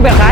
งแบบไหน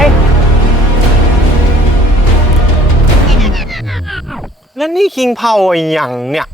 แล้วนี่คิงเผาอย่างเนี่ย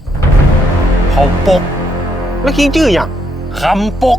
เผาปก แล้วคิงชื่ออย่างคำปก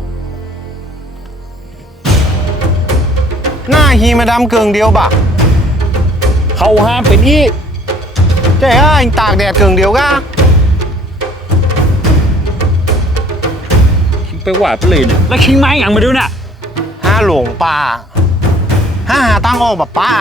หน้าฮีมาดำเกิงเดียวบะเขาห้ามเป็นอี้ใช่ฮะตากแดดเกิงเดียวกะคิงไปหวาดไปเลยเนี่ยแล้วคิงไม้อย่างมาดูน่ะห้าหลวงป่า ห้าหาตั้งออกแบบป้า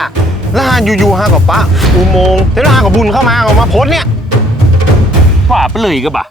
แล้วหาอยู่ๆห้ากับป้าอุโมงค์แล้วหากับบุญเข้ามาออกมาโพสต์เนี่ย ว่าไปเลยก็บ่ะ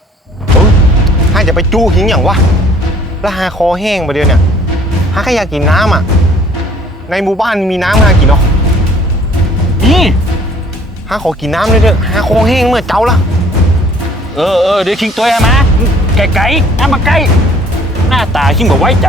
ห้าจะไปจู้หิงอย่างวะ แล้วหาคอแห้งไปเดียวเนี่ยห้าแค่อยากกินน้ำอะ ในหมู่บ้านมีน้ำหากินเนาะนี่ห้าขอกินน้ำเลยเด้อห้าคอแห้งเมื่อเจ้าละเออเออเดี๋ยวคิงตัวให้มาไก่ไก่น้ำมาใกล้หน้าตาคิงบอกไว้ใจ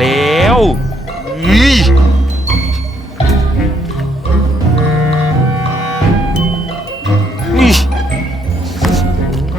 แล้วอีอี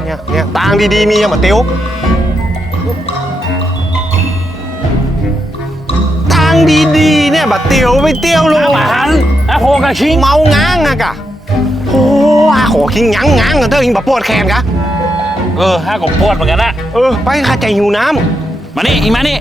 เนี่ยเนี่ยตางดีๆมีอย่ามาเตียวตางดีๆเนี่ยบัดเตียวไม่เตียวลงน้ำอาหารอาโพกับคิงเมาง้างอะกะโอ้อาขอคิงยั้งง้างกันเถอะยิงแบบปวดแขนกะเออห้ากับปวดเหมือนกันนะเออไปข้าใจหิวน้มานี่อีกมานี่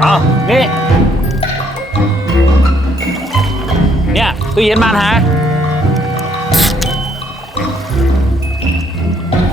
เอานี่ เนี่ยตู้เย็นบ้านฮะ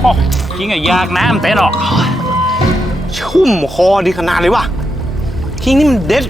โอ้กินกับยากน้ำเต้นหรอกำชุ่มคอดีขนาดเลยวะคิงนี่มันเด็ด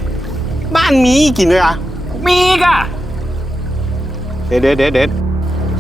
บ้านมีกินเลยอะมีอีกอะเด็ดเด็ดเด็ดเด็ด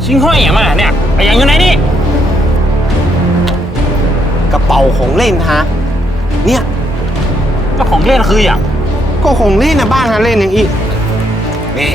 ชิงห้อยอย่างมาเนี่ยไปอย่างอยู่ไหนนี่ กระเป๋าของเล่นฮะ เนี่ย แล้วของเล่นคืออย่างก็ของเล่นนะบ้านฮะเล่นอย่างอีนี่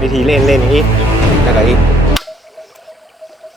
วิธีเล่นเล่นอย่างอีแล้วก็อี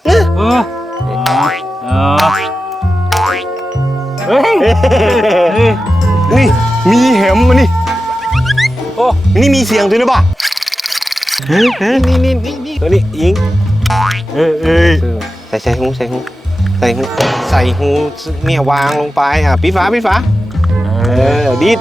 เอ้ยเออเออเฮ้ยเฮ้ยนี่มีแหมมานี่โอ้นี่มีเสียงด้วยนะป่ะนี่นี่นี่นี่ตัวนี้ยิงเอ้ยเอ้ยเออใส่ใส่หูใส่หู ใส่หูใส่หูเนี่ยวางลงไปอะปิดฝาปิดฝาเออดิด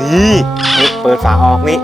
นี่นี่เปิดฝาออกนี่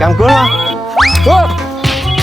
กำกึ่งเหรอเฮ้ย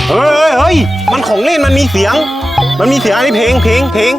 เฮ้ยเฮ้ยเฮ้ยมันของเล่นมันมีเสียง มันมีเสียงอันนี้เพลงเพลงเพลง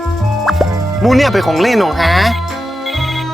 มูเนี่ยเป็นของเล่นของหา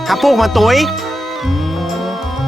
หาพวกมาตัวเอง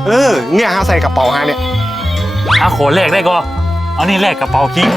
เออเนี่ยฮะใส่กระเป๋าฮะเนี่ยอาขอแลกได้ก็เอานี่แลกกระเป๋าคิง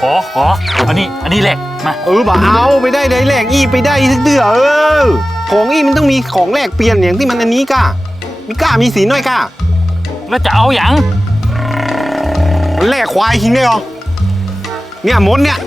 ขอขออันนี้อันนี้แลกมาเออบ่เอาไปได้ได้แลกอีไปได้สักเดือเออ ของอีมันต้องมีของแลกเปลี่ยนอย่างที่มันอันนี้ก้ามีก้ามีสีน้อยก้าแล้วจะเอาอย่างมันแลกควายทิ้งได้หรอเนี่ยมดเนี่ย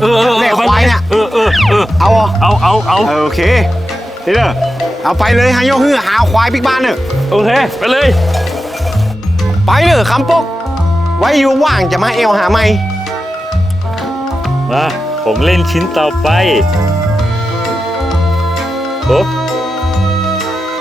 เออเออแลกควายเนี่ยเออเออเออเอาเหรอเอาเอาเอาเออโอเคนี่เด้อเอาไปเลยฮายกฮือหาควายปิ๊กบ้านเนอะโอเคไปเลย ไปเนอะคำปก ไว้อยู่ว่างจะมาเอวหาไม่ มา ผมเล่นชิ้นต่อไป โอ้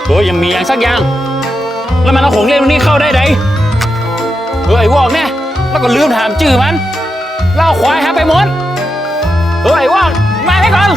โหยังมีอย่างสักอย่าง แล้วมันเอาของเล่นวันนี้เข้าได้ไดเออไอ้วอกเนี่ยแล้วก็ลืมถามจื่อมันเล่าควายหาไปหมดเออไอ้วอกมาให้ก่อน